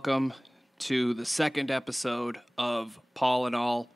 welcome to the second episode of Paul-N-All.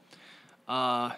Uh,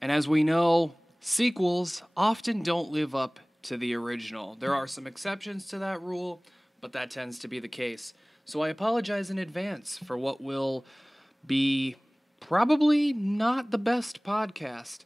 and as we know, sequels often don't live up to the original. There are some exceptions to that rule, but that tends to be the case. So I apologize in advance for what will be probably not the best podcast.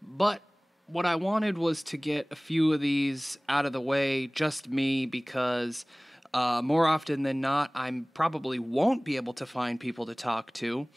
But what I wanted was to get a few of these out of the way, just me, because uh, more often than not, I probably won't be able to find people to talk to,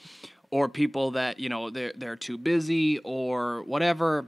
or people that you know they're they're too busy or whatever.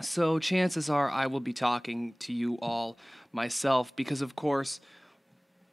So chances are I will be talking to you all myself because of course,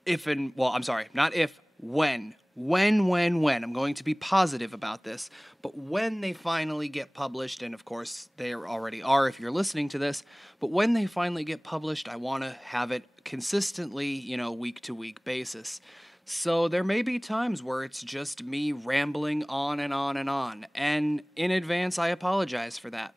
if and well, I'm sorry, not if, when when, when, when. I'm going to be positive about this. But when they finally get published, and of course they already are if you're listening to this, but when they finally get published, I want to have it consistently, you know, week to week basis. So there may be times where it's just me rambling on and on and on. And in advance, I apologize for that.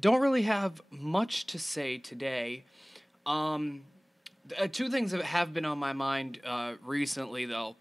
Don't really have much to say today. Um, uh, two things that have been on my mind uh, recently, though.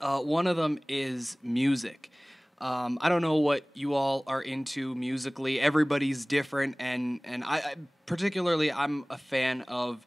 Uh, one of them is music. Um, I don't know what you all are into musically. Everybody's different, and and I, I particularly I'm a fan of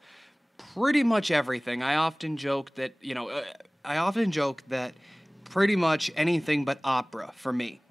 pretty much everything. I often joke that you know uh, I often joke that pretty much anything but opera for me.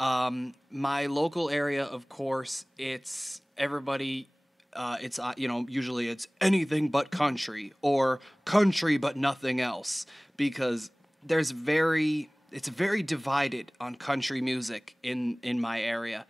Um, my local area, of course, it's everybody. Uh, it's uh, you know usually it's anything but country or country but nothing else because there's very it's very divided on country music in in my area.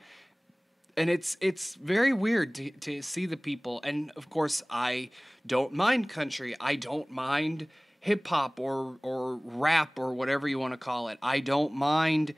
And it's it's very weird to, to see the people. And of course i don't mind country. I don't mind hip hop or or rap or whatever you want to call it. I don't mind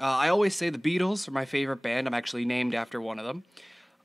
uh, i always say the beatles are my favorite band. I'm actually named after one of them.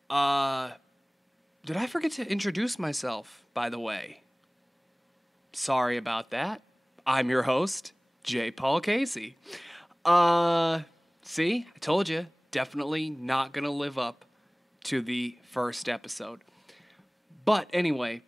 Uh, did i forget to introduce myself by the way? Sorry about that I'm your host, J. Paul Casey. Uh, see, I told you, definitely not gonna live up to the first episode. But anyway,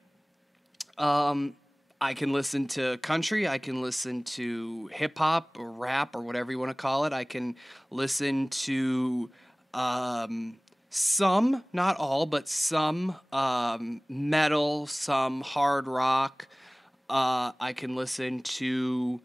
um, I can listen to country, I can listen to hip hop or rap or whatever you want to call it. I can listen to um, some, not all, but some um, metal, some hard rock. Uh, I can listen to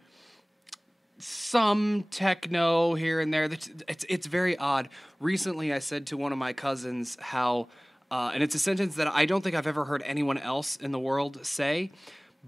some techno here and there. It's, it's, very odd. Recently, I said to one of my cousins how, uh, and it's a sentence that I don't think I've ever heard anyone else in the world say,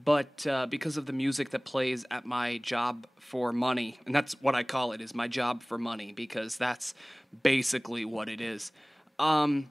but uh, because of the music that plays at my job for money, and that's what I call it, is my job for money, because that's basically what it is. Um,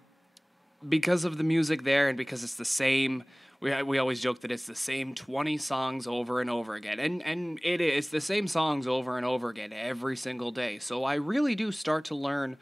because of the music there, and because it's the same we we always joke that it's the same 20 songs over and over again and and it is the same songs over and over again every single day so i really do start to learn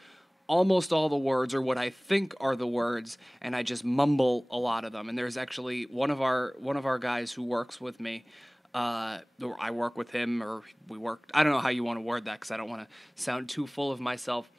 almost all the words or what i think are the words and i just mumble a lot of them and there's actually one of our one of our guys who works with me uh, I work with him, or we work. I don't know how you want to word that because I don't want to sound too full of myself.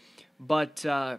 But uh,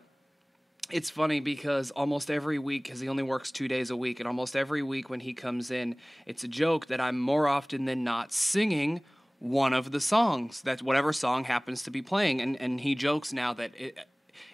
it's funny because almost every week, because he only works two days a week, and almost every week when he comes in, it's a joke that I'm more often than not singing one of the songs. that whatever song happens to be playing, and and he jokes now that it.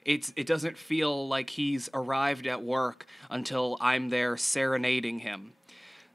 It's it doesn't feel like he's arrived at work until I'm there serenading him.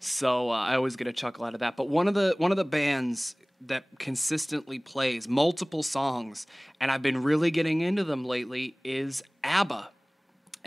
So uh, I always get a chuckle out of that. But one of the one of the bands that consistently plays multiple songs, and I've been really getting into them lately, is ABBA.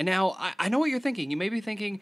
And now I, I know what you're thinking. You may be thinking,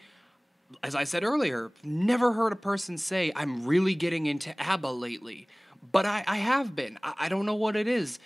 as I said earlier, never heard a person say, I'm really getting into ABBA lately. But I, I have been. I, I don't know what it is.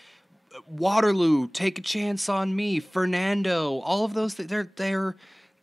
Waterloo, Take a Chance on Me, Fernando, all of those, they're, they're,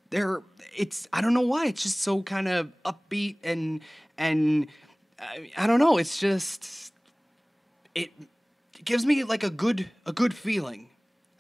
they're, it's, I don't know why. It's just so kind of upbeat and, and, I, I don't know. It's just, it, it gives me like a good, a good feeling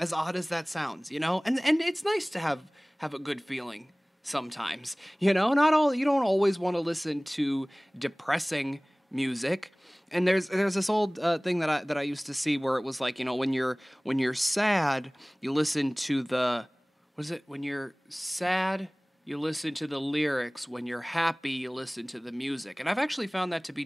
as odd as that sounds, you know? And and it's nice to have have a good feeling sometimes. You know, not all you don't always want to listen to depressing music. And there's there's this old uh, thing that I that I used to see where it was like, you know, when you're when you're sad, you listen to the what is it? When you're sad, you listen to the lyrics. When you're happy, you listen to the music. And I've actually found that to be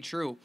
true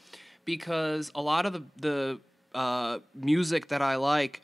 because a lot of the the uh, music that I like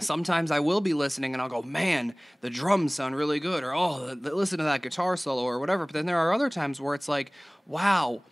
sometimes I will be listening and I'll go, man, the drums sound really good, or oh, listen to that guitar solo, or whatever. But then there are other times where it's like, wow,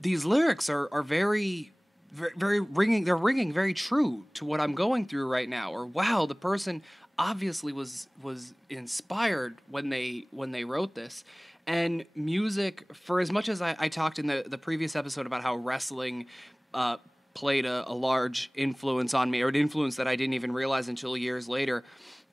these lyrics are are very, very, very ringing. They're ringing very true to what I'm going through right now. Or wow, the person obviously was was inspired when they when they wrote this. And music, for as much as I, I talked in the, the previous episode about how wrestling uh, played a, a, large influence on me, or an influence that I didn't even realize until years later.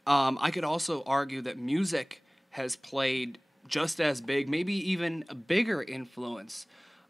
Um, I could also argue that music has played just as big, maybe even a bigger influence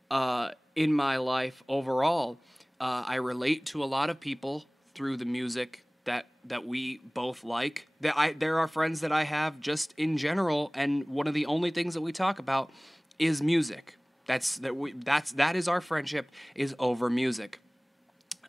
uh, in my life overall. Uh, I relate to a lot of people through the music that that we both like. That I there are friends that I have just in general, and one of the only things that we talk about is music. That's that we that's that is our friendship is over music.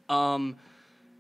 Um,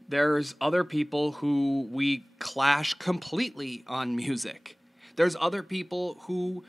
there's other people who we clash completely on music. There's other people who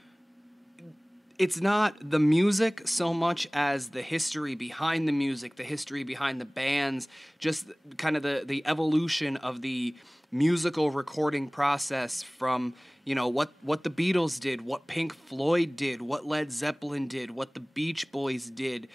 it's not the music so much as the history behind the music, the history behind the bands, just kind of the, the evolution of the musical recording process from, you know, what, what the Beatles did, what Pink Floyd did, what Led Zeppelin did, what the Beach Boys did,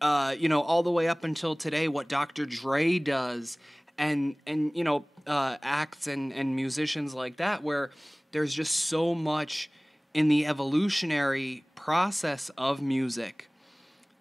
uh, you know, all the way up until today, what Dr. Dre does, and and you know, uh, acts and and musicians like that, where there's just so much in the evolutionary process of music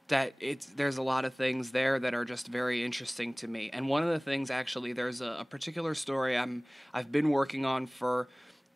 that it's there's a lot of things there that are just very interesting to me. And one of the things actually there's a, a particular story I'm I've been working on for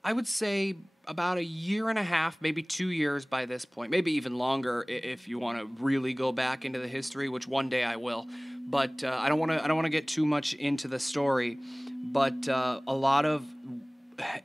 I would say about a year and a half, maybe two years by this point, maybe even longer if you want to really go back into the history, which one day I will. But uh, I don't want to. I don't want to get too much into the story. But uh, a lot of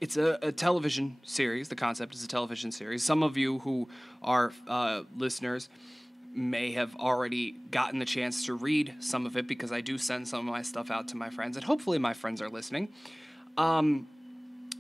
it's a, a, television series. The concept is a television series. Some of you who are uh, listeners may have already gotten the chance to read some of it because I do send some of my stuff out to my friends, and hopefully my friends are listening. Um,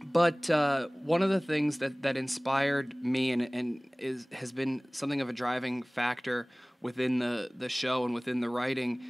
but uh, one of the things that, that inspired me and, and is has been something of a driving factor within the, the show and within the writing.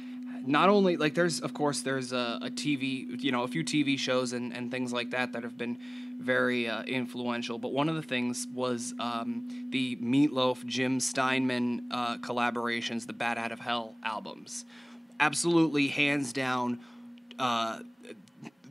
Not only like there's of course there's a, a tv you know a few tv shows and, and things like that that have been very uh, influential. But one of the things was um, the meatloaf jim steinman uh, collaborations the bat out of hell albums. Absolutely hands down uh,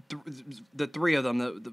th- the three of them the, the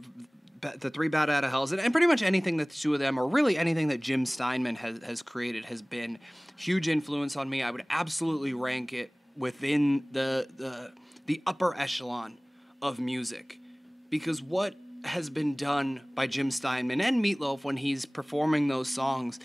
the three bat out of hells and, and pretty much anything that the two of them or really anything that jim steinman has, has created has been huge influence on me. I would absolutely rank it within the the the upper echelon of music because what has been done by jim steinman and meatloaf when he's performing those songs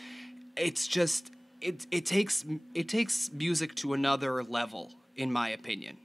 it's just it, it takes it takes music to another level in my opinion.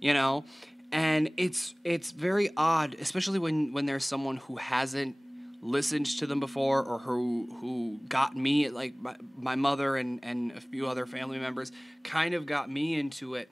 You know and it's it's very odd, especially when when there's someone who hasn't listened to them before or who who got me like my, my mother and and a few other family members kind of got me into it.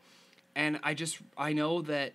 And i just i know that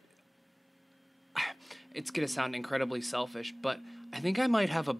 it's going to sound incredibly selfish but i think i might have a,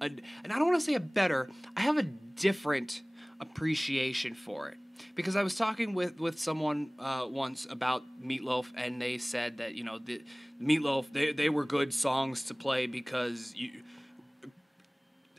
a and i don't want to say a better i have a different appreciation for it because I was talking with with someone uh, once about Meatloaf, and they said that you know the Meatloaf they they were good songs to play because you.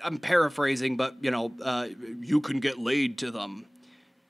I'm paraphrasing, but you know, uh, you can get laid to them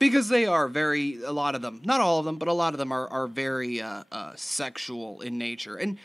because they are very a lot of them, not all of them, but a lot of them are are very uh, uh sexual in nature, and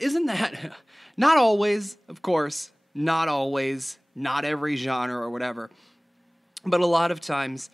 isn't that not always, of course, not always, not every genre or whatever, but a lot of times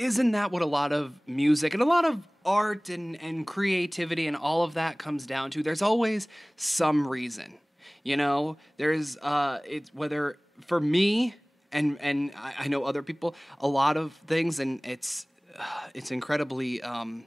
isn't that what a lot of music and a lot of art and, and creativity and all of that comes down to? There's always some reason. You know, there's uh it's whether for me and and I, I know other people, a lot of things and it's uh, it's incredibly um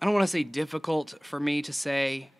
I don't want to say difficult for me to say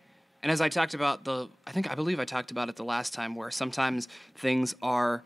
and as I talked about the I think I believe I talked about it the last time where sometimes things are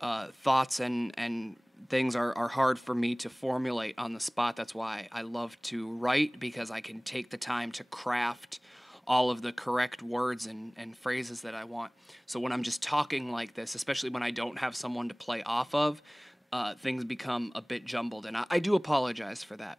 uh, thoughts and and things are, are hard for me to formulate on the spot. That's why I love to write because I can take the time to craft all of the correct words and, and phrases that I want. So when I'm just talking like this, especially when I don't have someone to play off of, uh, things become a bit jumbled, and I, I do apologize for that.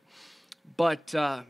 But uh,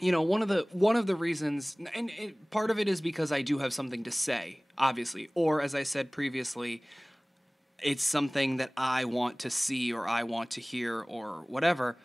you know, one of the one of the reasons, and it, part of it is because I do have something to say, obviously, or as I said previously, it's something that I want to see or I want to hear or whatever.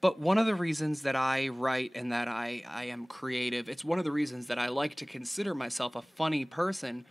But one of the reasons that I write and that I, I am creative, it's one of the reasons that I like to consider myself a funny person,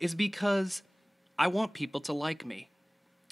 is because I want people to like me.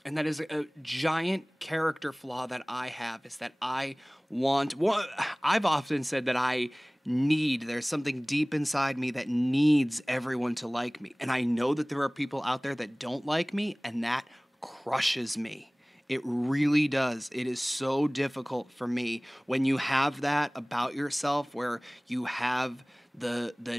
And that is a giant character flaw that I have is that I want well, I've often said that I need there's something deep inside me that needs everyone to like me. And I know that there are people out there that don't like me and that crushes me. It really does. It is so difficult for me when you have that about yourself where you have the the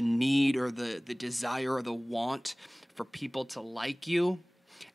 need or the the desire or the want for people to like you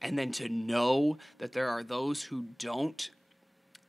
and then to know that there are those who don't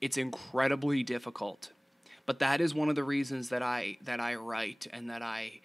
it's incredibly difficult but that is one of the reasons that I that I write and that I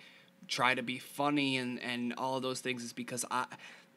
try to be funny and and all those things is because I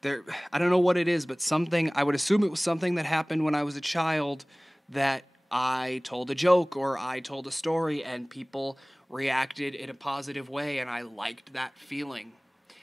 there I don't know what it is, but something I would assume it was something that happened when I was a child that I told a joke or I told a story and people reacted in a positive way and I liked that feeling.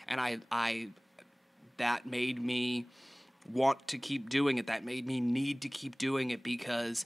And I I that made me want to keep doing it. That made me need to keep doing it because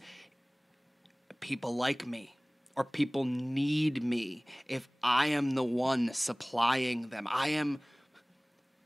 people like me or people need me if I am the one supplying them. I am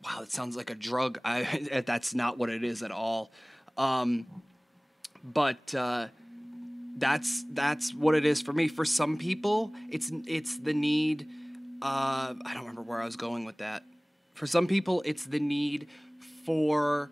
wow, it sounds like a drug. I that's not what it is at all. Um, but uh, that's that's what it is for me. For some people, it's it's the need. Uh, I don't remember where I was going with that. For some people, it's the need for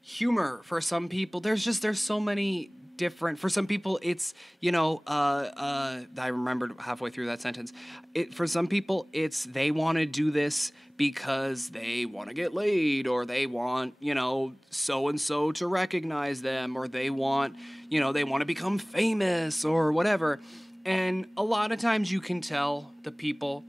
humor. For some people, there's just there's so many different. For some people, it's you know, uh, uh, I remembered halfway through that sentence. It for some people, it's they want to do this because they want to get laid, or they want you know so and so to recognize them, or they want you know they want to become famous or whatever. And a lot of times, you can tell the people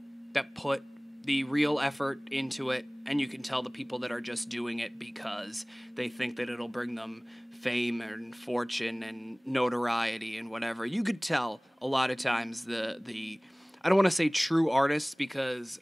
that put the real effort into it and you can tell the people that are just doing it because they think that it'll bring them fame and fortune and notoriety and whatever. You could tell a lot of times the the I don't want to say true artists because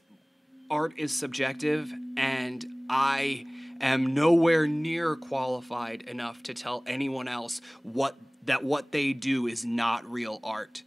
art is subjective and I am nowhere near qualified enough to tell anyone else what that what they do is not real art.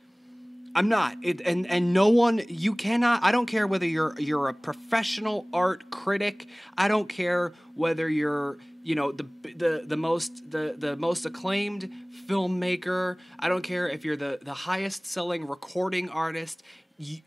I'm not. It, and and no one you cannot I don't care whether you're you're a professional art critic. I don't care whether you're you know the the the most the the most acclaimed filmmaker. I don't care if you're the the highest selling recording artist. You,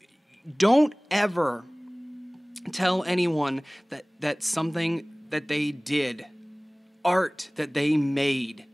don't ever tell anyone that that something that they did, art that they made,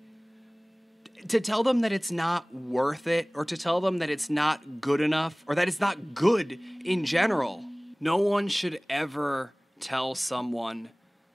to tell them that it's not worth it or to tell them that it's not good enough or that it's not good in general. No one should ever tell someone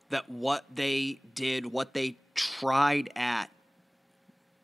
that what they did, what they tried at,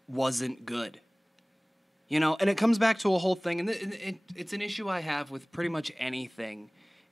wasn't good. You know, and it comes back to a whole thing, and it, it, it's an issue I have with pretty much anything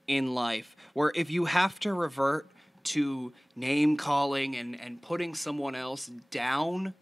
in life, where if you have to revert to name calling and, and putting someone else down,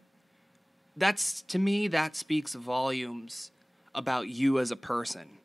that's to me, that speaks volumes about you as a person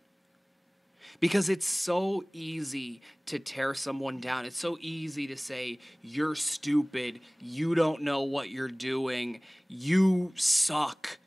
because it's so easy to tear someone down. It's so easy to say, you're stupid, you don't know what you're doing, you suck.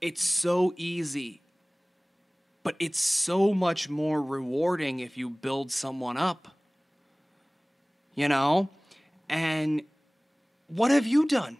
It's so easy. But it's so much more rewarding if you build someone up. You know? And what have you done?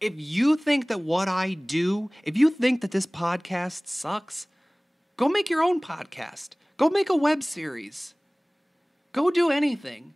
If you think that what I do, if you think that this podcast sucks, Go make your own podcast. Go make a web series. Go do anything.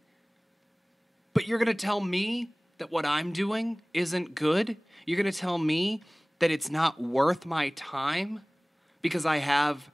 But you're going to tell me that what I'm doing isn't good? You're going to tell me that it's not worth my time because I have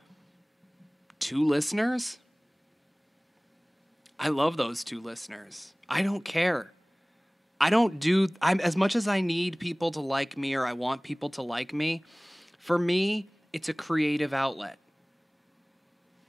two listeners? I love those two listeners. I don't care. I don't do I'm as much as I need people to like me or I want people to like me. For me, it's a creative outlet.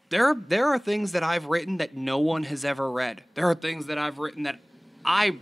There there are things that I've written that no one has ever read. There are things that I've written that I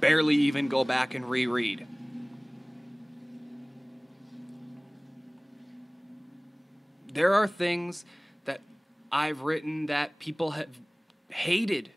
barely even go back and reread. There are things that I've written that people have hated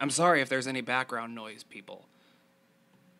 I'm sorry if there's any background noise, people.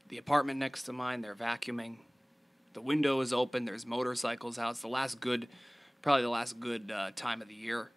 The apartment next to mine, they're vacuuming. The window is open. There's motorcycles out. It's the last good, probably the last good uh, time of the year.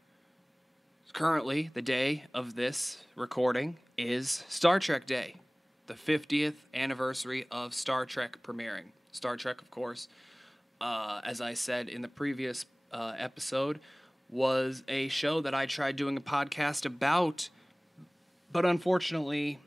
Currently, the day of this recording is Star Trek Day, the 50th anniversary of Star Trek premiering. Star Trek, of course, uh, as I said in the previous uh, episode, was a show that I tried doing a podcast about, but unfortunately,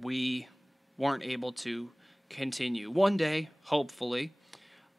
we weren't able to continue. One day, hopefully.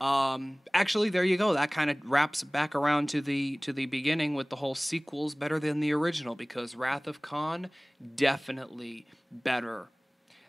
Um, actually, there you go. That kind of wraps back around to the to the beginning with the whole sequels better than the original because Wrath of Khan definitely better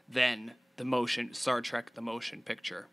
than the motion Star Trek the motion picture.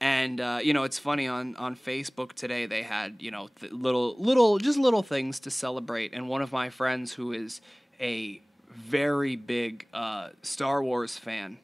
And uh, you know, it's funny on on Facebook today they had you know th- little little just little things to celebrate. And one of my friends who is a very big uh, Star Wars fan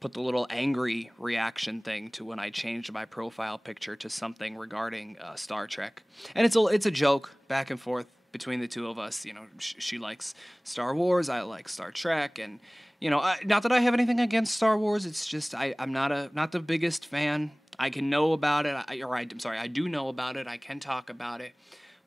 put the little angry reaction thing to when I changed my profile picture to something regarding uh, Star Trek. And it's a it's a joke back and forth between the two of us. You know, sh- she likes Star Wars, I like Star Trek, and you know, I, not that I have anything against Star Wars. It's just I, I'm not a not the biggest fan. I can know about it, I, or I, am sorry, I do know about it. I can talk about it,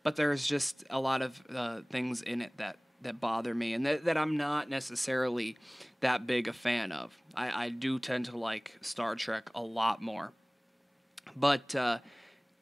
but there's just a lot of uh, things in it that that bother me, and that, that I'm not necessarily that big a fan of. I, I do tend to like Star Trek a lot more, but uh,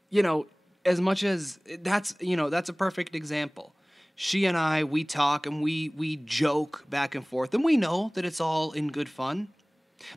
you know, as much as that's you know that's a perfect example she and I we talk and we we joke back and forth and we know that it's all in good fun.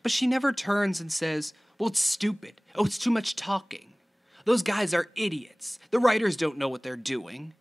But she never turns and says, "Well, it's stupid. Oh, it's too much talking. Those guys are idiots. The writers don't know what they're doing."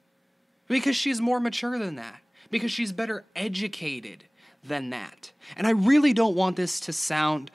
Because she's more mature than that. Because she's better educated than that. And I really don't want this to sound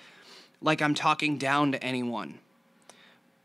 like I'm talking down to anyone.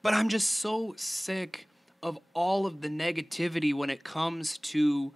But I'm just so sick of all of the negativity when it comes to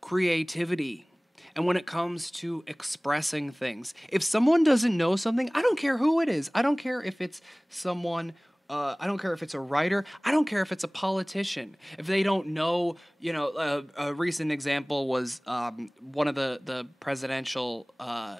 creativity and when it comes to expressing things. If someone doesn't know something, I don't care who it is. I don't care if it's someone. Uh, I don't care if it's a writer. I don't care if it's a politician. If they don't know, you know, uh, a recent example was um, one of the the presidential uh,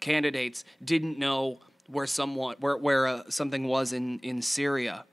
candidates didn't know where someone where where uh, something was in in Syria,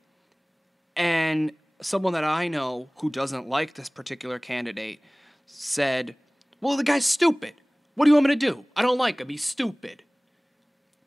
and someone that I know who doesn't like this particular candidate said, Well, the guy's stupid. What do you want me to do? I don't like him. He's stupid.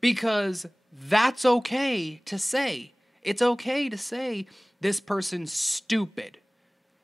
Because that's okay to say. It's okay to say this person's stupid.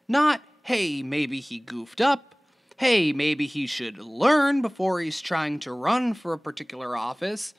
Not, hey, maybe he goofed up. Hey, maybe he should learn before he's trying to run for a particular office.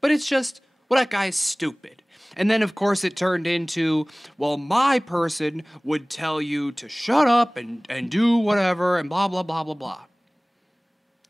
But it's just, well, that guy's stupid. And then, of course, it turned into, well, my person would tell you to shut up and, and do whatever and blah, blah, blah, blah, blah.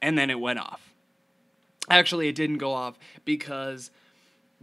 And then it went off. Actually, it didn't go off because,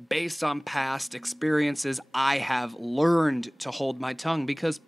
based on past experiences, I have learned to hold my tongue because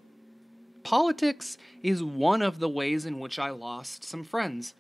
politics is one of the ways in which I lost some friends.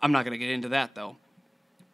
I'm not going to get into that though.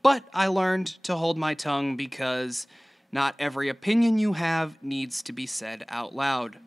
But I learned to hold my tongue because not every opinion you have needs to be said out loud.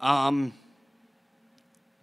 Um,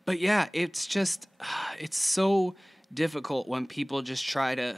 but yeah, it's just, it's so difficult when people just try to,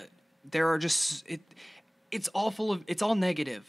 there are just, it, it's all full of, it's all negative.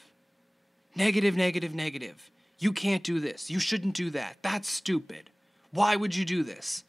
Negative, negative, negative. You can't do this. You shouldn't do that. That's stupid. Why would you do this?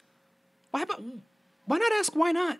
Why, but why not ask why not?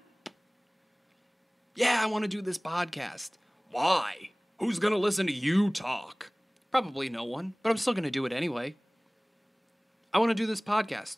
Yeah, I want to do this podcast. Why? Who's gonna listen to you talk? Probably no one, but I'm still gonna do it anyway. I wanna do this podcast.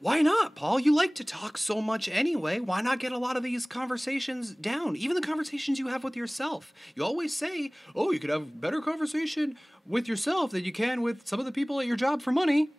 Why not, Paul? You like to talk so much anyway. Why not get a lot of these conversations down? Even the conversations you have with yourself. You always say, oh, you could have better conversation with yourself than you can with some of the people at your job for money.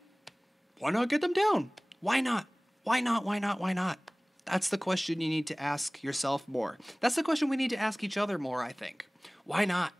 Why not get them down? Why not? Why not? Why not? Why not? That's the question you need to ask yourself more. That's the question we need to ask each other more, I think. Why not?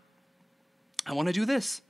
I want to do this.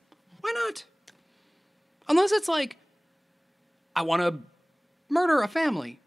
Why not? Unless it's like, I want to murder a family.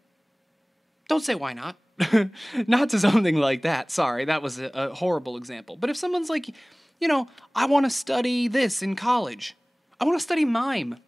Don't say why not. not to something like that. Sorry, that was a, a horrible example. But if someone's like, you know, I want to study this in college. I want to study mime.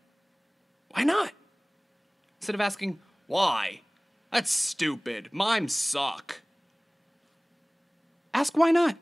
Why not? Instead of asking, why? That's stupid. Mimes suck. Ask why not.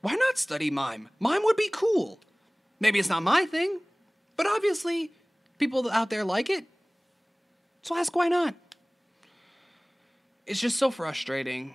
Why not study mime? Mime would be cool. Maybe it's not my thing, but obviously people out there like it. So ask why not. It's just so frustrating.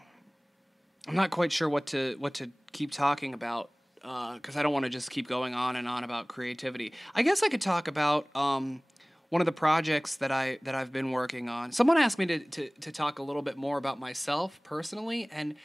I'm not quite sure what to what to keep talking about because uh, I don't want to just keep going on and on about creativity. I guess I could talk about um, one of the projects that I that I've been working on. Someone asked me to, to to talk a little bit more about myself personally, and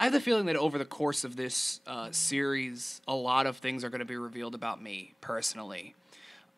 I have the feeling that over the course of this uh, series, a lot of things are going to be revealed about me personally.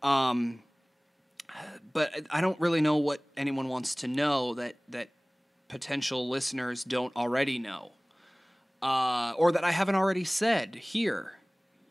Um, but I don't really know what anyone wants to know that that potential listeners don't already know, uh, or that I haven't already said here.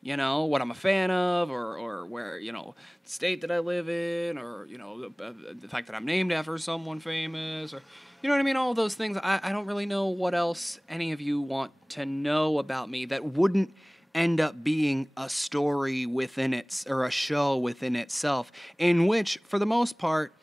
You know what I'm a fan of, or or where you know the state that I live in, or you know the, uh, the fact that I'm named after someone famous, or you know what I mean? All those things. I, I don't really know what else any of you want to know about me that wouldn't end up being a story within its or a show within itself, in which, for the most part,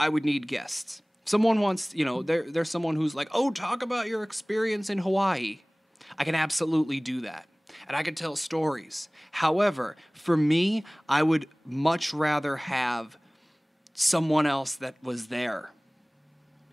I would need guests. Someone wants, you know, there, there's someone who's like, oh, talk about your experience in Hawaii. I can absolutely do that. And I can tell stories. However, for me, I would much rather have someone else that was there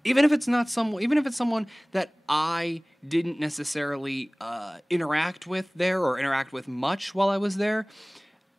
even if it's not someone even if it's someone that i didn't necessarily uh, interact with there or interact with much while i was there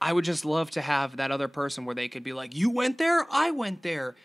i would just love to have that other person where they could be like you went there? I went there.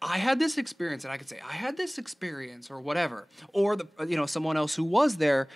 I had this experience. And i could say i had this experience or whatever. Or the you know someone else who was there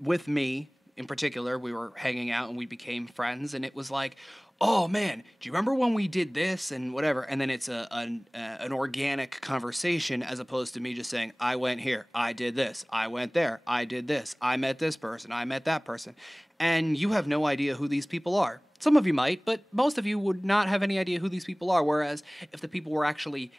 with me in particular we were hanging out and we became friends and it was like oh man, do you remember when we did this and whatever? And then it's a an, an organic conversation as opposed to me just saying, I went here, I did this, I went there, I did this, I met this person, I met that person. And you have no idea who these people are. Some of you might, but most of you would not have any idea who these people are. Whereas if the people were actually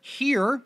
here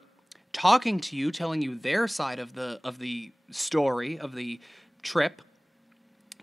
talking to you, telling you their side of the of the story of the trip,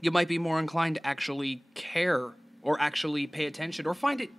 you might be more inclined to actually care or actually pay attention or find it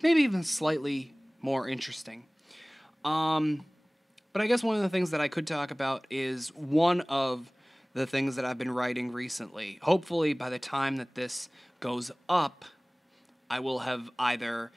maybe even slightly more interesting. Um, but I guess one of the things that I could talk about is one of the things that I've been writing recently. Hopefully, by the time that this goes up, I will have either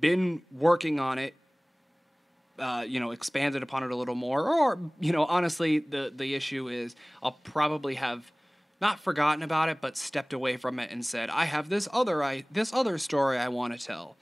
been working on it, uh, you know, expanded upon it a little more, or you know, honestly, the the issue is I'll probably have not forgotten about it, but stepped away from it and said, "I have this other I this other story I want to tell."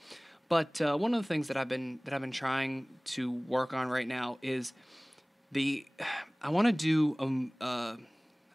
But uh, one of the things that I've been that I've been trying to work on right now is the I want to do um uh,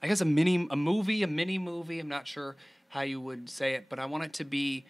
I guess a mini a movie a mini movie. I'm not sure how you would say it, but I want it to be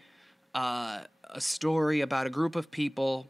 uh, a story about a group of people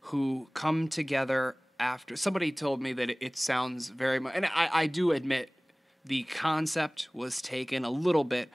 who come together after somebody told me that it, it sounds very much and I, I do admit the concept was taken a little bit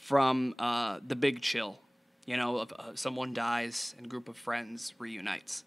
from uh, the Big Chill. You know, of, uh, someone dies and group of friends reunites.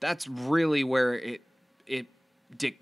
That's really where it it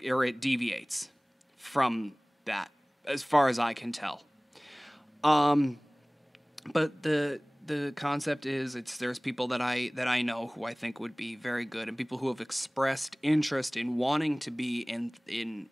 or it deviates from that, as far as I can tell. Um, but the the concept is it's there's people that I that I know who I think would be very good and people who have expressed interest in wanting to be in in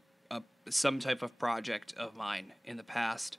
some type of project of mine in the past.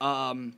Um,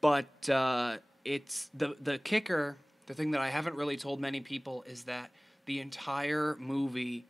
but uh, it's the the kicker. The thing that I haven't really told many people is that the entire movie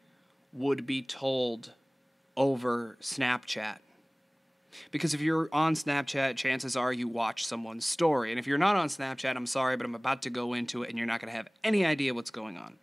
would be told over Snapchat. Because if you're on Snapchat, chances are you watch someone's story. And if you're not on Snapchat, I'm sorry, but I'm about to go into it and you're not going to have any idea what's going on.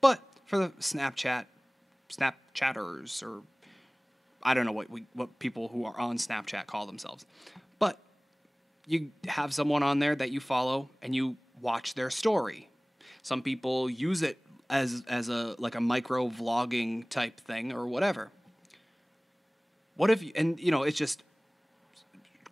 But for the Snapchat, Snapchatters, or I don't know what we, what people who are on Snapchat call themselves, but you have someone on there that you follow and you watch their story. Some people use it as as a like a micro vlogging type thing or whatever. What if you, and you know it's just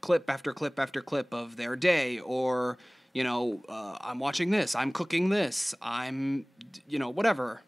clip after clip after clip of their day or you know uh, I'm watching this, I'm cooking this, I'm you know whatever.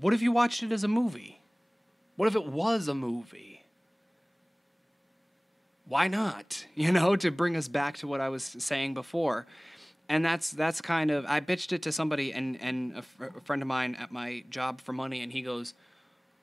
What if you watched it as a movie? What if it was a movie? why not? You know, to bring us back to what I was saying before. And that's that's kind of I bitched it to somebody and and a, fr- a friend of mine at my job for money and he goes,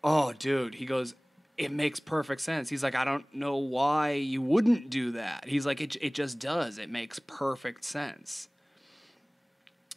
"Oh, dude." He goes, "It makes perfect sense." He's like, "I don't know why you wouldn't do that." He's like, "It it just does. It makes perfect sense."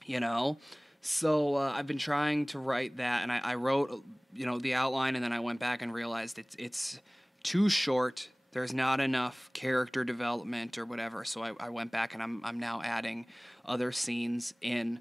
You know? So uh, I've been trying to write that, and I, I wrote, you know, the outline, and then I went back and realized it's it's too short. There's not enough character development or whatever. So I, I went back and I'm I'm now adding other scenes in,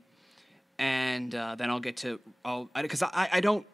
and uh, then I'll get to I'll because I, I I don't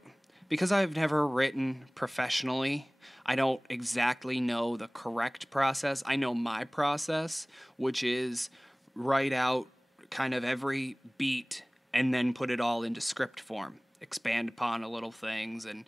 because I've never written professionally. I don't exactly know the correct process. I know my process, which is write out kind of every beat and then put it all into script form, expand upon a little things, and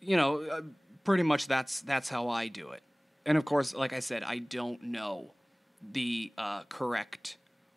you know, uh, pretty much that's that's how I do it. And of course, like I said, I don't know the uh, correct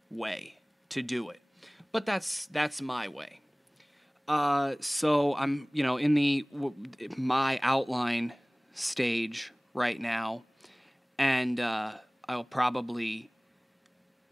way to do it, but that's that's my way. Uh, so I'm you know in the my outline stage right now, and uh, I'll probably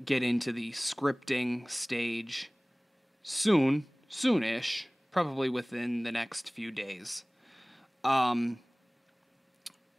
get into the scripting stage soon, soonish, probably within the next few days. Um,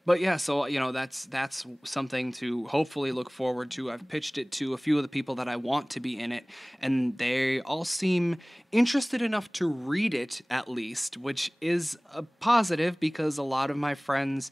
but yeah, so you know that's that's something to hopefully look forward to. I've pitched it to a few of the people that I want to be in it, and they all seem interested enough to read it at least, which is a positive because a lot of my friends,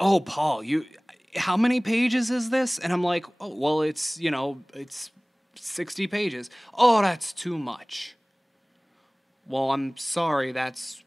oh Paul, you, how many pages is this? And I'm like, oh well, it's you know it's sixty pages. Oh, that's too much. Well, I'm sorry, that's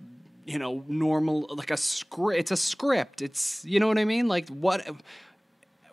you know normal like a script it's a script. It's you know what i mean? Like what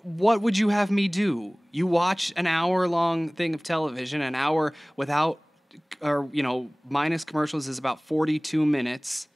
what would you have me do? You watch an hour long thing of television an hour without or you know minus commercials is about 42 minutes.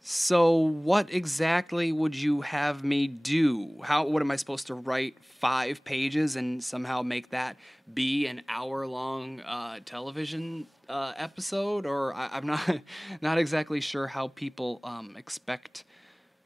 So what exactly would you have me do? How what am i supposed to write five pages and somehow make that be an hour long uh, television uh, episode, or I, am not not exactly sure how people um, expect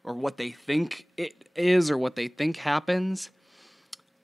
or what they think it is or what they think happens.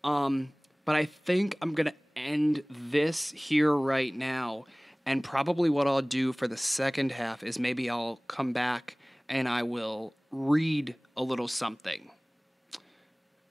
Um, but I think I'm gonna end this here right now, and probably what I'll do for the second half is maybe I'll come back and I will read a little something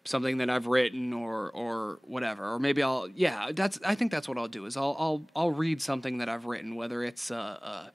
something that I've written or or whatever, or maybe I'll yeah that's I think that's what I'll do is I'll I'll I'll read something that I've written, whether it's a a,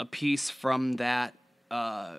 a piece from that uh,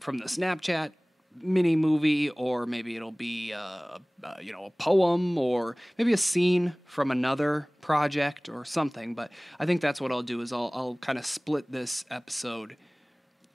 from the Snapchat mini movie, or maybe it'll be a, a, you know a poem, or maybe a scene from another project or something. But I think that's what I'll do is I'll I'll kind of split this episode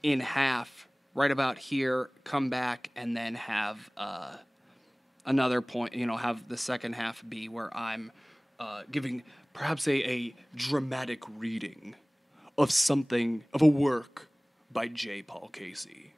in half right about here, come back, and then have. Uh, another point, you know, have the second half be where I'm uh, giving perhaps a, a dramatic reading of something, of a work by J. Paul Casey.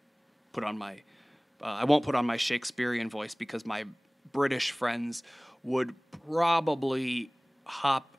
Put on my, uh, I won't put on my Shakespearean voice because my British friends would probably hop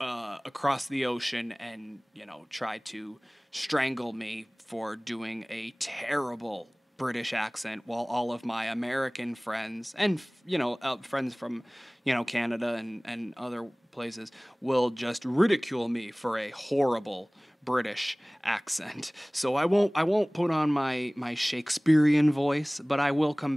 uh, across the ocean and, you know, try to strangle me for doing a terrible British accent, while all of my American friends and you know uh, friends from you know Canada and and other places will just ridicule me for a horrible British accent. So I won't I won't put on my my Shakespearean voice, but I will come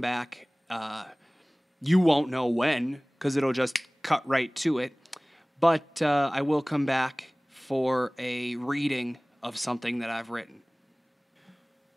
back. Uh, you won't know when because it'll just cut right to it. But uh, I will come back for a reading of something that I've written.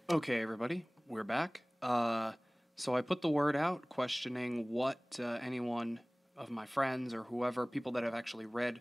Okay, everybody, we're back. Uh, so I put the word out questioning what uh, anyone of my friends or whoever, people that have actually read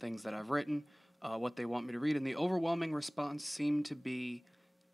things that I've written, uh, what they want me to read. And the overwhelming response seemed to be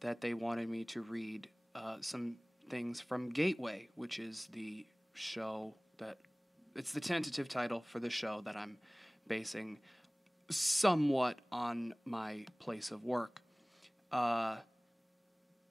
that they wanted me to read uh, some things from Gateway, which is the show that it's the tentative title for the show that I'm basing somewhat on my place of work. Uh,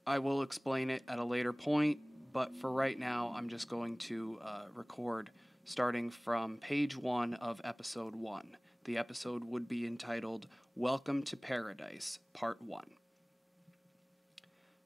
I will explain it at a later point, but for right now, I'm just going to uh, record starting from page one of episode one. The episode would be entitled Welcome to Paradise, Part 1.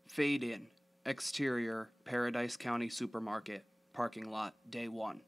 Fade in. Exterior, Paradise County Supermarket, parking lot, day one.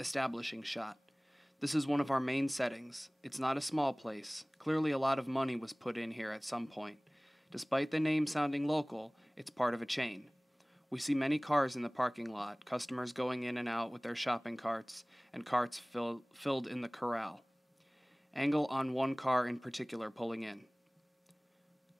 Establishing shot. This is one of our main settings. It's not a small place. Clearly, a lot of money was put in here at some point. Despite the name sounding local, it's part of a chain. We see many cars in the parking lot, customers going in and out with their shopping carts, and carts fill, filled in the corral. Angle on one car in particular pulling in.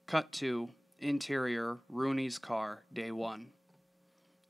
Cut to interior Rooney's car, day one.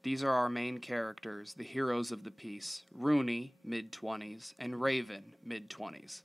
These are our main characters, the heroes of the piece Rooney, mid 20s, and Raven, mid 20s.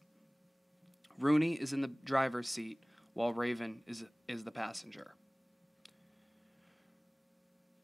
Rooney is in the driver's seat, while Raven is, is the passenger.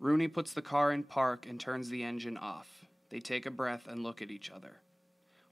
Rooney puts the car in park and turns the engine off. They take a breath and look at each other.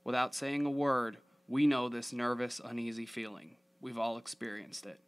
Without saying a word, we know this nervous, uneasy feeling. We've all experienced it.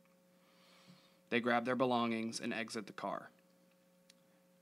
They grab their belongings and exit the car.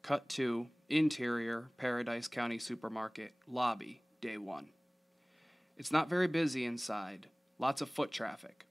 Cut to interior Paradise County Supermarket lobby, day one. It's not very busy inside, lots of foot traffic.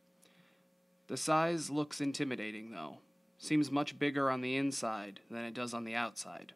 The size looks intimidating, though. Seems much bigger on the inside than it does on the outside.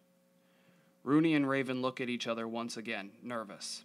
Rooney and Raven look at each other once again, nervous.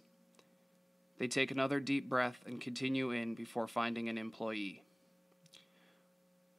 They take another deep breath and continue in before finding an employee.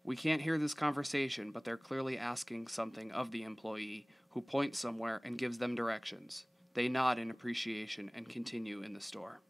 We can't hear this conversation, but they're clearly asking something of the employee, who points somewhere and gives them directions. They nod in appreciation and continue in the store.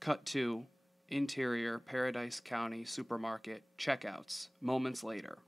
Cut to interior Paradise County supermarket checkouts moments later.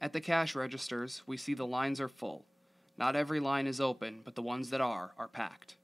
At the cash registers, we see the lines are full. Not every line is open, but the ones that are are packed.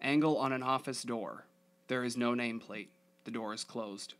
Angle on an office door. There is no nameplate. The door is closed.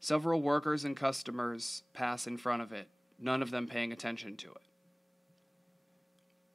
Several workers and customers pass in front of it, none of them paying attention to it.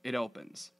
It opens.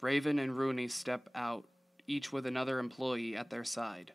Raven and Rooney step out, each with another employee at their side.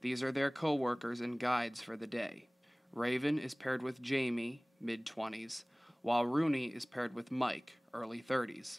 These are their co workers and guides for the day. Raven is paired with Jamie, mid 20s, while Rooney is paired with Mike, early 30s.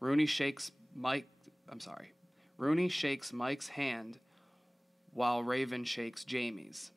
Rooney shakes Mike, I'm sorry. Rooney shakes Mike's hand while Raven shakes Jamie's.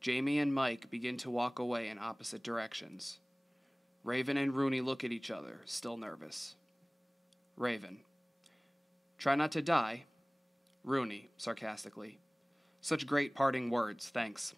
Jamie and Mike begin to walk away in opposite directions. Raven and Rooney look at each other, still nervous. Raven. Try not to die. Rooney, sarcastically. Such great parting words, thanks.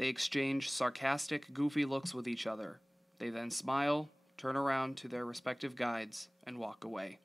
They exchange sarcastic, goofy looks with each other. They then smile, turn around to their respective guides, and walk away.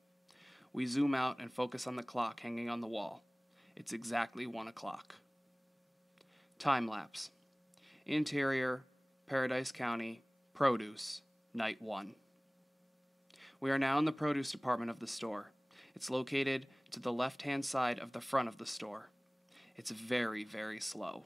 We zoom out and focus on the clock hanging on the wall. It's exactly one o'clock. Time lapse. Interior, Paradise County, Produce, Night 1. We are now in the produce department of the store. It's located to the left hand side of the front of the store. It's very, very slow.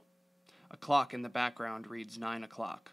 A clock in the background reads 9 o'clock.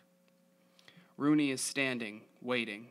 Rooney is standing, waiting.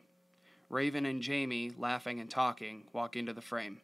Raven and Jamie, laughing and talking, walk into the frame.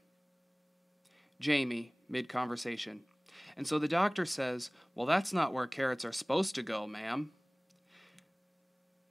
Jamie, mid conversation. And so the doctor says, Well, that's not where carrots are supposed to go, ma'am.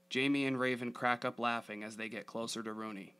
Jamie and Raven crack up laughing as they get closer to Rooney.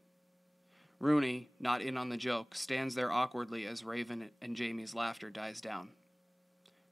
Rooney, not in on the joke, stands there awkwardly as Raven and Jamie's laughter dies down.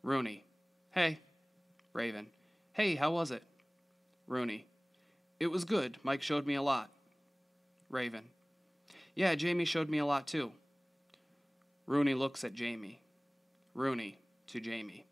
Rooney, hey. Raven, hey, how was it? Rooney, it was good. Mike showed me a lot. Raven, yeah, Jamie showed me a lot too. Rooney looks at Jamie. Rooney to Jamie.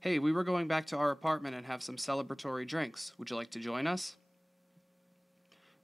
Hey, we were going back to our apartment and have some celebratory drinks. Would you like to join us?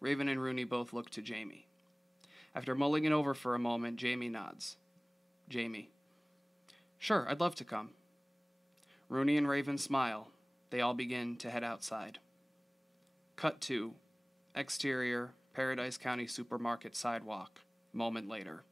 Raven and Rooney both look to Jamie. After mulling it over for a moment, Jamie nods. Jamie. Sure, I'd love to come. Rooney and Raven smile. They all begin to head outside. Cut to exterior Paradise County supermarket sidewalk, moment later.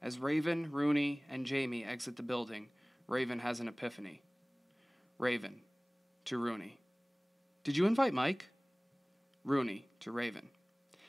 As Raven, Rooney, and Jamie exit the building, Raven has an epiphany. Raven to Rooney. Did you invite Mike? Rooney to Raven.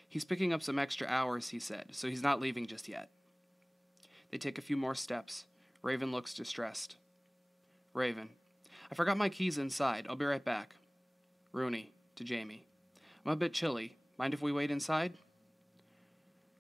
He's picking up some extra hours, he said, so he's not leaving just yet. They take a few more steps. Raven looks distressed. Raven. I forgot my keys inside. I'll be right back. Rooney to Jamie. I'm a bit chilly. Mind if we wait inside?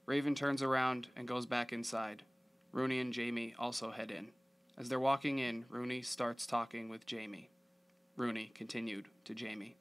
Raven turns around and goes back inside. Rooney and Jamie also head in. As they're walking in, Rooney starts talking with Jamie. Rooney continued to Jamie.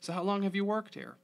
So, how long have you worked here?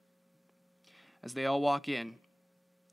As they all walk in,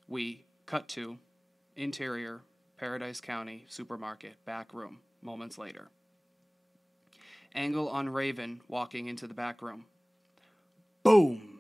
we cut to interior Paradise County supermarket back room moments later. Angle on Raven walking into the back room. Boom!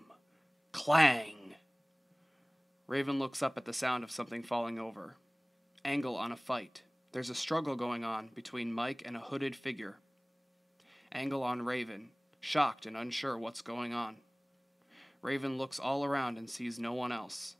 Clang! Raven looks up at the sound of something falling over. Angle on a fight. There's a struggle going on between Mike and a hooded figure. Angle on Raven, shocked and unsure what's going on. Raven looks all around and sees no one else.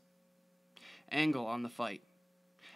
Angle on the fight.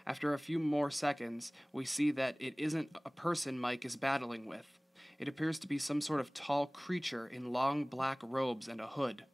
After a few more seconds, we see that it isn't a person Mike is battling with. It appears to be some sort of tall creature in long black robes and a hood.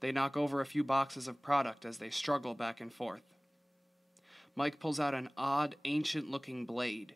They knock over a few boxes of product as they struggle back and forth. Mike pulls out an odd, ancient looking blade.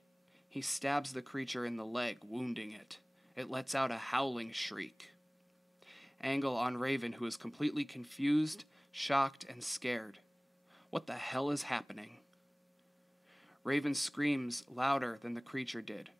He stabs the creature in the leg, wounding it. It lets out a howling shriek. Angle on Raven, who is completely confused, shocked, and scared. What the hell is happening? Raven screams louder than the creature did.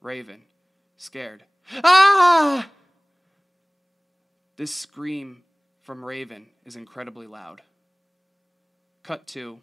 Raven, scared. Ah! This scream from Raven is incredibly loud. Cut to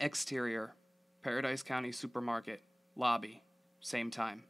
exterior, Paradise County Supermarket, lobby, same time.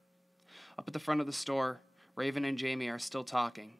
Up at the front of the store, Raven and Jamie are still talking.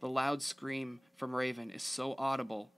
The loud scream from Raven is so audible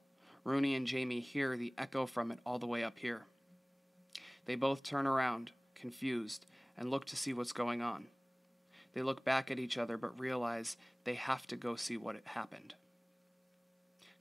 Rooney and Jamie hear the echo from it all the way up here. They both turn around, confused, and look to see what's going on. They look back at each other but realize they have to go see what happened.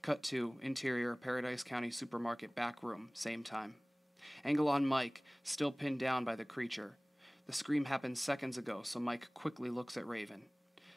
Cut to interior Paradise County supermarket back room, same time. Angle on Mike, still pinned down by the creature. The scream happened seconds ago, so Mike quickly looks at Raven.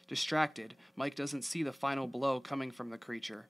Distracted, Mike doesn't see the final blow coming from the creature.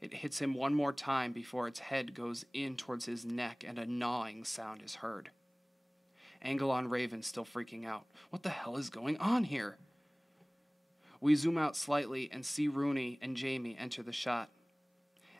It hits him one more time before its head goes in towards his neck and a gnawing sound is heard. Angle on Raven still freaking out. What the hell is going on here? We zoom out slightly and see Rooney and Jamie enter the shot.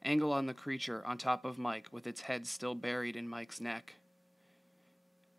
Angle on the creature on top of Mike with its head still buried in Mike's neck.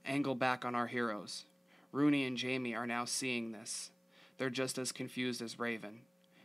Angle back on our heroes. Rooney and Jamie are now seeing this. They're just as confused as Raven.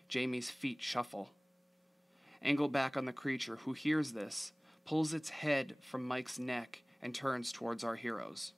Jamie's feet shuffle. Angle back on the creature, who hears this, pulls its head from Mike's neck, and turns towards our heroes.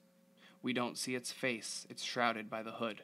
We don't see its face, it's shrouded by the hood.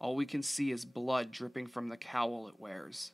All we can see is blood dripping from the cowl it wears.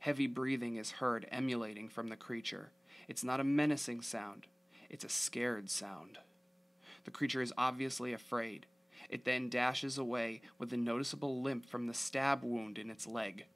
Heavy breathing is heard emulating from the creature. It's not a menacing sound, it's a scared sound. The creature is obviously afraid. It then dashes away with a noticeable limp from the stab wound in its leg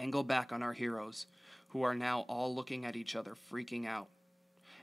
angle back on our heroes, who are now all looking at each other, freaking out.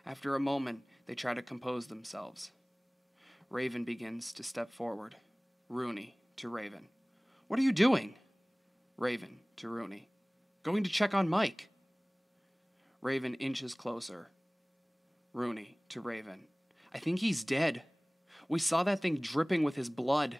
After a moment, they try to compose themselves. Raven begins to step forward. Rooney to Raven. What are you doing? Raven to Rooney. Going to check on Mike. Raven inches closer. Rooney to Raven. I think he's dead. We saw that thing dripping with his blood.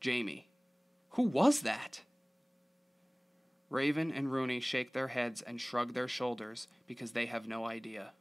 Jamie. Who was that? Raven and Rooney shake their heads and shrug their shoulders because they have no idea.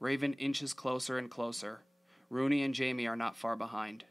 Raven inches closer and closer. Rooney and Jamie are not far behind.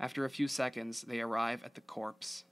After a few seconds, they arrive at the corpse.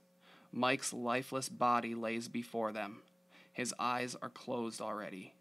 Mike's lifeless body lays before them. His eyes are closed already.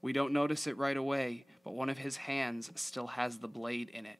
We don't notice it right away, but one of his hands still has the blade in it,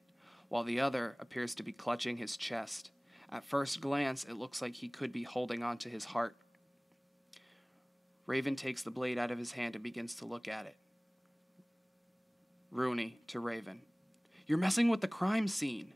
while the other appears to be clutching his chest. At first glance, it looks like he could be holding on to his heart. Raven takes the blade out of his hand and begins to look at it. Rooney to Raven. You're messing with the crime scene.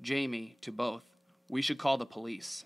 Jamie to both. We should call the police.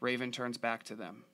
Raven turns back to them.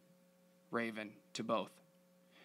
Raven to both.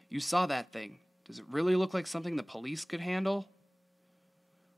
You saw that thing. Does it really look like something the police could handle?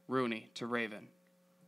Rooney to Raven.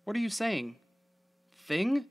What are you saying? Thing?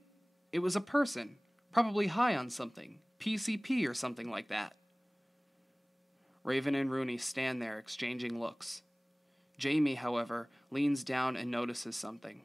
It was a person, probably high on something. PCP or something like that. Raven and Rooney stand there exchanging looks. Jamie, however, leans down and notices something.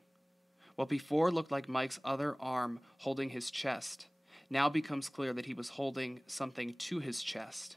What before looked like Mike's other arm holding his chest now becomes clear that he was holding something to his chest.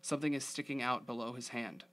Something is sticking out below his hand.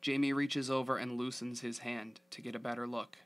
Jamie reaches over and loosens his hand to get a better look.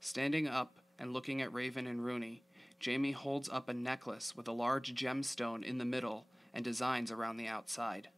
Standing up and looking at Raven and Rooney, Jamie holds up a necklace with a large gemstone in the middle and designs around the outside.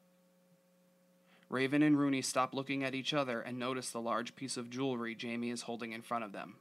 Raven and Rooney stop looking at each other and notice the large piece of jewelry Jamie is holding in front of them.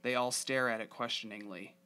They all stare at it questioningly,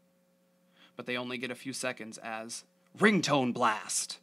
but they only get a few seconds as Ringtone Blast!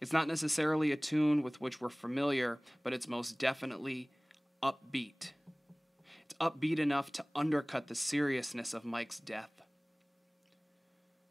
It's not necessarily a tune with which we're familiar, but it's most definitely upbeat. It's upbeat enough to undercut the seriousness of Mike's death.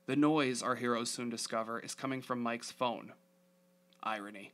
The noise, our heroes soon discover, is coming from Mike's phone. Irony.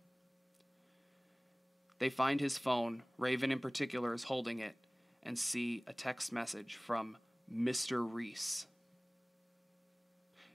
They find his phone, Raven in particular is holding it, and see a text message from Mr. Reese.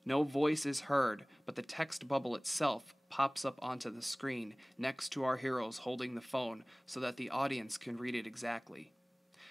No voice is heard, but the text bubble itself pops up onto the screen next to our heroes holding the phone so that the audience can read it exactly.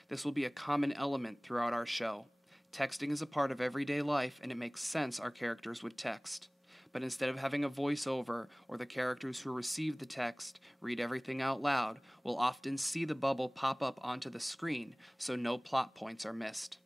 This will be a common element throughout our show. Texting is a part of everyday life, and it makes sense our characters would text. But instead of having a voiceover or the characters who receive the text read everything out loud, we'll often see the bubble pop up onto the screen so no plot points are missed.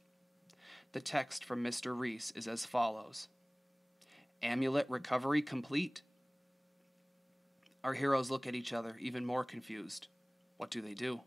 The text from Mr. Reese is as follows Amulet recovery complete? Our heroes look at each other, even more confused. What do they do?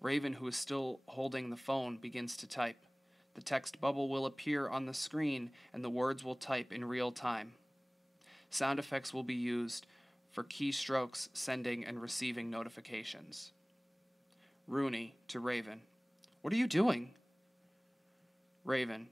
Raven, who is still holding the phone, begins to type. The text bubble will appear on the screen and the words will type in real time. Sound effects will be used for keystrokes, sending, and receiving notifications. Rooney to Raven. What are you doing? Raven.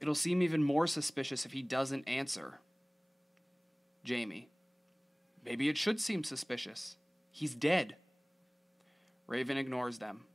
It'll seem even more suspicious if he doesn't answer. Jamie. Maybe it should seem suspicious. He's dead. Raven ignores them.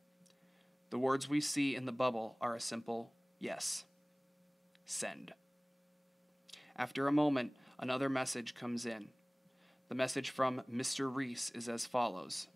The words we see in the bubble are a simple yes. Send. After a moment, another message comes in. The message from Mr. Reese is as follows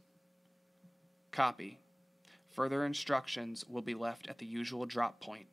Copy. Further instructions will be left at the usual drop point.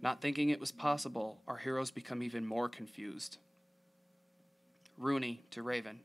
Not thinking it was possible, our heroes become even more confused. Rooney to Raven.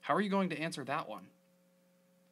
How are you going to answer that one?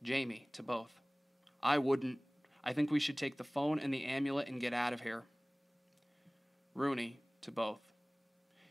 Jamie to both. I wouldn't. I think we should take the phone and the amulet and get out of here. Rooney to both.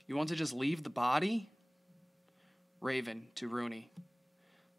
You want to just leave the body? Raven to Rooney.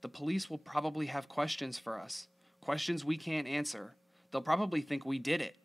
The police will probably have questions for us, questions we can't answer. They'll probably think we did it.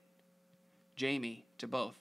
Jamie to both.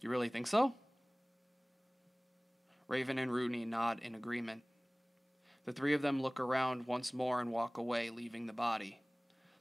You really think so? Raven and Rooney nod in agreement. The three of them look around once more and walk away, leaving the body.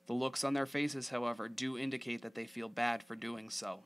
The looks on their faces, however, do indicate that they feel bad for doing so.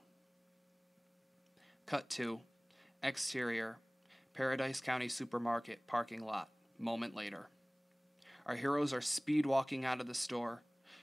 Cut 2 Exterior Paradise County Supermarket parking lot, moment later. Our heroes are speed walking out of the store,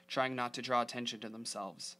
trying not to draw attention to themselves.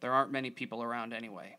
There aren't many people around anyway.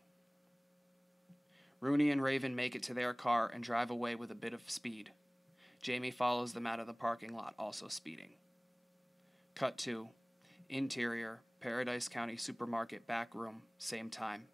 Rooney and Raven make it to their car and drive away with a bit of speed. Jamie follows them out of the parking lot, also speeding. Cut to interior, Paradise County supermarket back room, same time.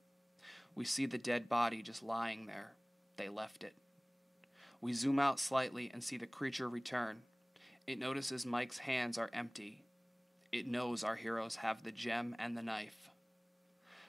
We see the dead body just lying there. They left it. We zoom out slightly and see the creature return. It notices Mike's hands are empty. It knows our heroes have the gem and the knife.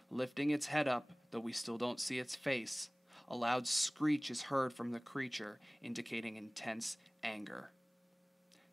Lifting its head up, though we still don't see its face, a loud screech is heard from the creature, indicating intense anger.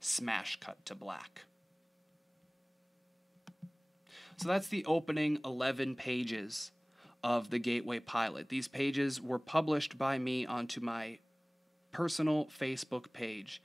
Smash cut to black. So that's the opening 11 pages of the Gateway Pilot. These pages were published by me onto my personal Facebook page.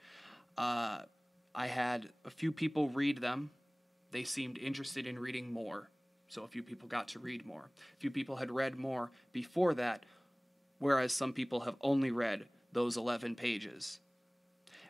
Uh, I had a few people read them. They seemed interested in reading more. So a few people got to read more. A few people had read more before that whereas some people have only read those 11 pages.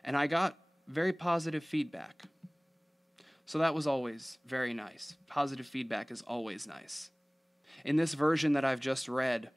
And I got very positive feedback. So that was always very nice. Positive feedback is always nice. In this version that I've just read,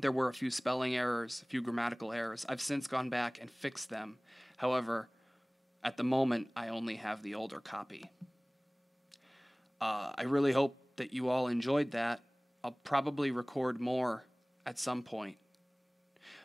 there were a few spelling errors, a few grammatical errors. I've since gone back and fixed them. However, at the moment, I only have the older copy. Uh, I really hope that you all enjoyed that. I'll probably record more at some point.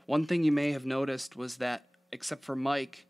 One thing you may have noticed was that, except for Mike,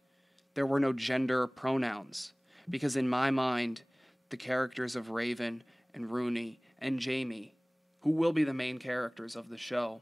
there were no gender pronouns, because in my mind, the characters of Raven and Rooney and Jamie, who will be the main characters of the show,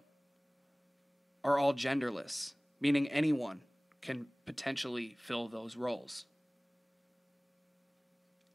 are all genderless, meaning anyone can potentially fill those roles.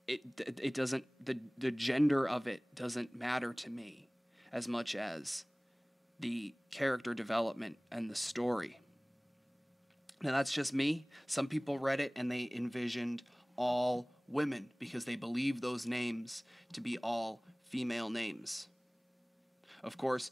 It, it, it doesn't, the, the gender of it doesn't matter to me as much as the character development and the story. Now, that's just me. Some people read it and they envisioned all women because they believe those names to be all female names. Of course,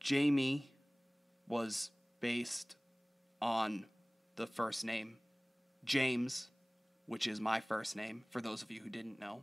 Jamie was based on the first name James, which is my first name, for those of you who didn't know.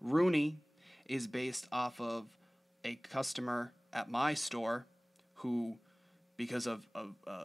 Rooney is based off of a customer at my store who, because of, of uh,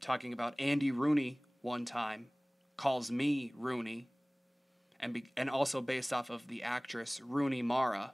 talking about Andy Rooney one time, calls me Rooney, and be, and also based off of the actress Rooney Mara.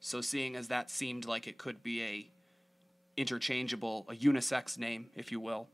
So seeing as that seemed like it could be a interchangeable, a unisex name, if you will,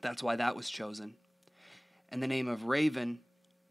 that's why that was chosen. And the name of Raven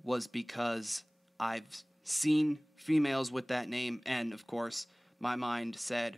was because I've seen females with that name, and of course, my mind said,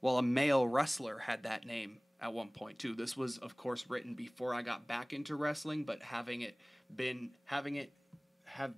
well, a male wrestler had that name at one point too. This was, of course, written before I got back into wrestling, but having it been having it have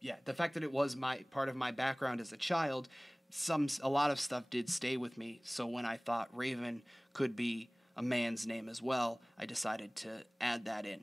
yeah, the fact that it was my part of my background as a child, some a lot of stuff did stay with me. So when I thought Raven could be a man's name as well, I decided to add that in.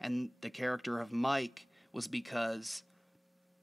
And the character of Mike was because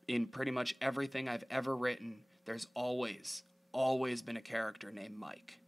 in pretty much everything I've ever written, there's always always been a character named Mike.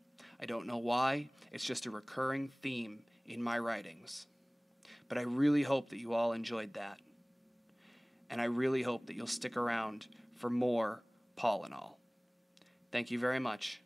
I don't know why, it's just a recurring theme in my writings. But I really hope that you all enjoyed that. And I really hope that you'll stick around for more Paul-N-All. Thank you very much.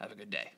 Have a good day.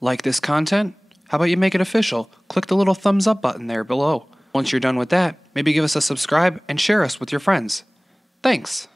Like this content? How about you make it official? Click the little thumbs up button there below. Once you're done with that, maybe give us a subscribe and share us with your friends. Thanks.